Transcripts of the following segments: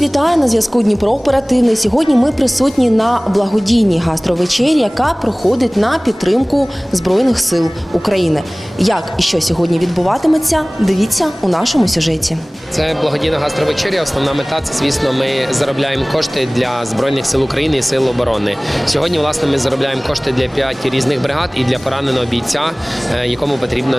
вітаю на зв'язку Дніпро оперативний. Сьогодні ми присутні на благодійній гастровечері, яка проходить на підтримку Збройних сил України. Як і що сьогодні відбуватиметься, дивіться у нашому сюжеті. Це благодійна гастровечеря. Основна мета це, звісно, ми заробляємо кошти для збройних сил України і сил оборони. Сьогодні, власне, ми заробляємо кошти для п'яти різних бригад і для пораненого бійця, е, якому потрібно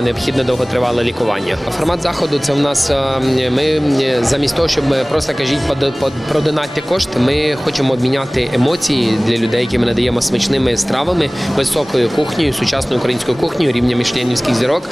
необхідне довготривале лікування. Формат заходу це в нас е, ми е, замість того, щоб просто кажіть под- продонатьте кошти. Ми хочемо обміняти емоції для людей, які ми надаємо смачними стравами, високою кухнею, сучасною українською кухнею, рівня мішленівських зірок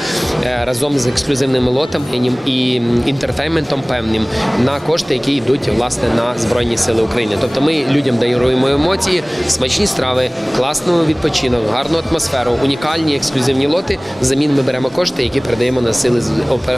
е, разом з ексклюзивними лотами і- інтертейментом певним на кошти, які йдуть власне на збройні сили України. Тобто ми людям даруємо емоції, смачні страви, класну відпочинок, гарну атмосферу, унікальні ексклюзивні лоти. Взамін ми беремо кошти, які передаємо на сили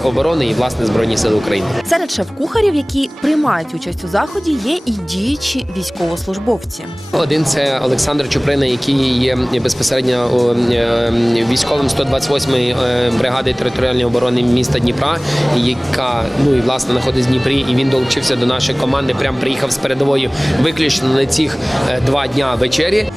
оборони і власне збройні сили України. Серед шеф-кухарів, які приймають участь у заході, є і діючі військовослужбовці. Один це Олександр Чуприна, який є безпосередньо е, військовим 128-ї е, бригади територіальної оборони міста Дніпра, яка ну і власне знаходиться в Дніпрі, і він долучився до нашої команди. Прям приїхав з передової виключно на цих е, два дня вечері.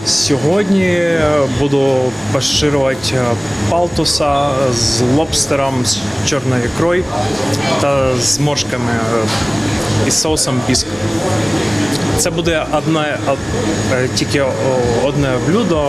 Сьогодні буду поширювати палтуса з лобстером, з чорною ікрою та з мошками is sauce some biscuit. Це буде одне, е, тільки одне блюдо,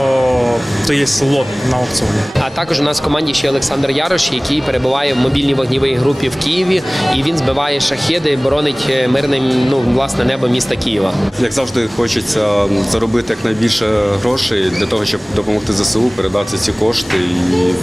то є лот на аукціоні. А також у нас в команді ще Олександр Ярош, який перебуває в мобільній вогнівій групі в Києві, і він збиває шахеди, боронить е, мирне ну власне небо міста Києва. Як завжди, хочеться заробити якнайбільше грошей для того, щоб допомогти ЗСУ, передати ці кошти, і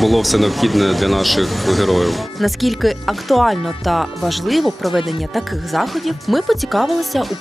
було все необхідне для наших героїв. Наскільки актуально та важливо проведення таких заходів, ми поцікавилися у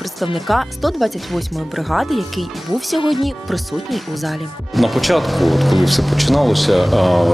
представника 128-ї бригади, який був сьогодні присутній у залі. На початку, от коли все починалося,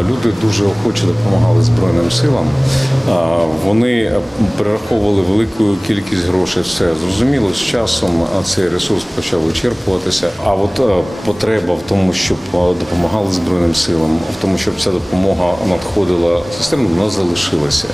люди дуже охоче допомагали Збройним силам. Вони перераховували велику кількість грошей. Все зрозуміло, з часом цей ресурс почав вичерпуватися. А от потреба в тому, щоб допомагали Збройним силам, в тому, щоб ця допомога надходила системно, вона залишилася.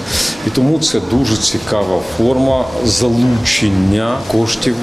І тому це дуже цікава форма залучення коштів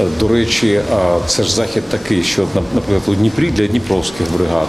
Е, До речі, це ж захід такий, що, наприклад, у Дніпрі для дніпровських бригад,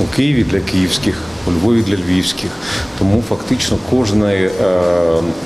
у Києві для київських, у Львові для львівських. Тому фактично кожна, е,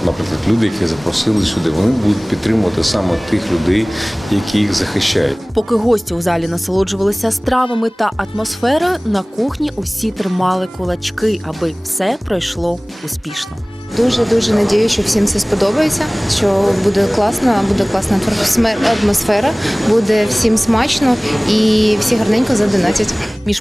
наприклад, люди, які запросили сюди, вони будуть підтримувати саме тих людей, які їх захищають. Поки гості у залі насолоджувалися стравами та атмосферою, на кухні усі тримали кулачки, аби все пройшло успішно. Дуже дуже надію, що всім це сподобається. Що буде класно, буде класна атмосфер- атмосфера, буде всім смачно і всі гарненько задонатять. Між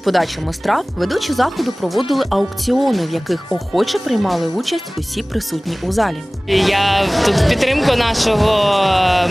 подачами страв ведучі заходу проводили аукціони, в яких охоче приймали участь усі присутні у залі. Я тут в підтримку нашого ем,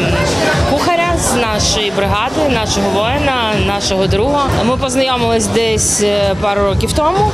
кухаря з нашої бригади, нашого воїна, нашого друга. Ми познайомились десь е, пару років тому.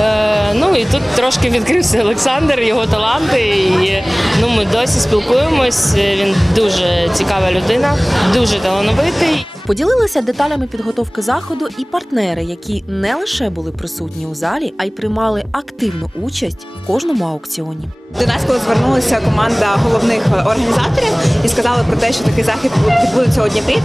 Е, Ну і тут трошки відкрився Олександр, його таланти. І ну ми досі спілкуємось. Він дуже цікава людина, дуже талановитий. Поділилися деталями підготовки заходу і партнери, які не лише були присутні у залі, а й приймали активну участь в кожному аукціоні. До нас, коли звернулася команда головних організаторів і сказали про те, що такий захід відбудеться у Дніпрі,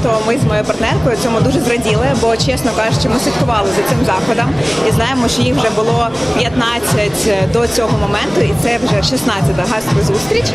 то ми з моєю партнеркою цьому дуже зраділи, бо чесно кажучи, ми слідкували за цим заходом і знаємо, що їх вже було 15 до цього моменту, і це вже 16-та гастрозустріч.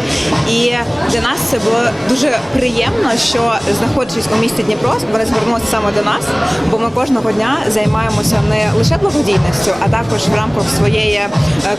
І для нас це було дуже приємно, що знаходячись у місті Дніпро, вони звернулися саме до нас, бо ми кожного дня займаємося не лише благодійністю, а також в рамках своєї е,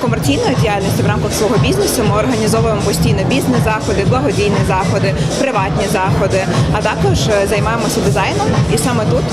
комерційної діяльності, в рамках свого бізнесу ми організовуємо постійно бізнес-заходи, благодійні заходи, приватні заходи, а також е, займаємося дизайном. І саме тут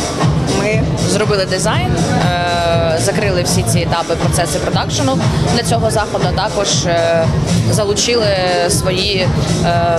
ми зробили дизайн, е, закрили всі ці етапи процеси продакшену для цього заходу. Також е, залучили свої е,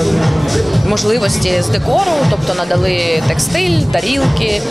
можливості з декору, тобто надали текстиль, тарілки,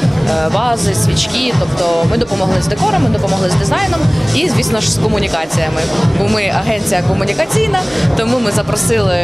вази, свічки. Тобто ми допомогли з декором, ми допомогли з дизайном і, звісно ж, з комунікаціями. Бо ми агенція комунікаційна, тому ми запросили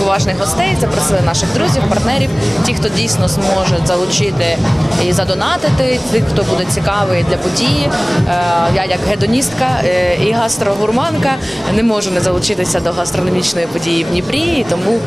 поважних гостей, запросили наших друзів, партнерів, ті, хто дійсно зможе залучити і задонатити, тих, хто буде цікавий для події. Е, Я як гедоністка е, і гастрогурманка не можу не залучитися до гастрономічної події в Дніпрі, і тому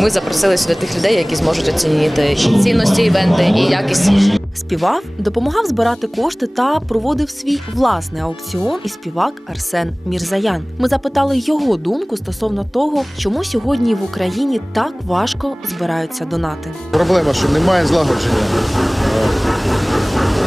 ми запросили сюди тих людей, які зможуть оцінити і цінності івенти, і якість Співав, допомагав збирати кошти та проводив свій власний аукціон і співак Арсен Мірзаян. Ми запитали його думку стосовно того, чому сьогодні в Україні так важко збираються донати. Проблема, що немає злагодження.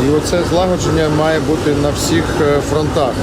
І оце злагодження має бути на всіх е, фронтах.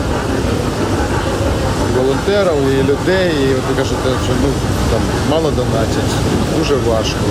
Волонтерів, і людей, і от ви кажете, що ну, там, мало донатять, дуже важко.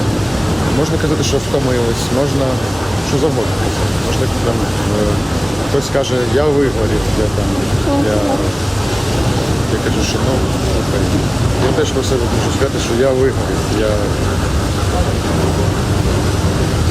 Можна казати, що втомились, можна що завгодно. Можна там, е, хтось каже, я вигорів, я там, я, я кажу, що ну, слухай, я теж про себе можу сказати, що я вигорів. Я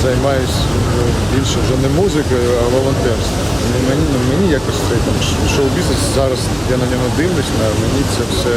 займаюсь ну, більше вже не музикою, а волонтерством. Мені, мені, ну, мені якось цей там шоу-бізнес зараз я на нього дивлюсь, а мені це все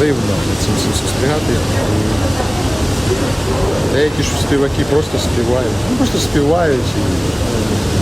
дивно цим всім спостерігати. Деякі ж співаки просто співають. Ну, просто співають і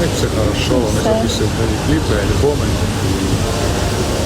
ну, все хорошо, вони записують нові кліпи, альбоми.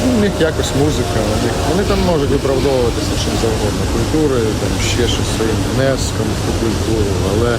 Ну, У них якось музика, у них, вони там можуть виправдовуватися чим завгодно, культурою, там ще щось своїм внеском в ту культуру, але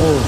ну,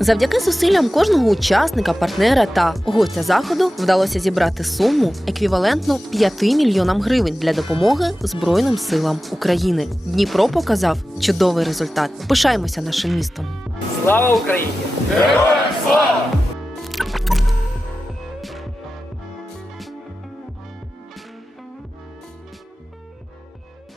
Завдяки зусиллям кожного учасника, партнера та гостя заходу вдалося зібрати суму еквівалентну 5 мільйонам гривень для допомоги Збройним силам України. Дніпро показав чудовий результат. Пишаємося нашим містом. Слава Україні! Героям слава!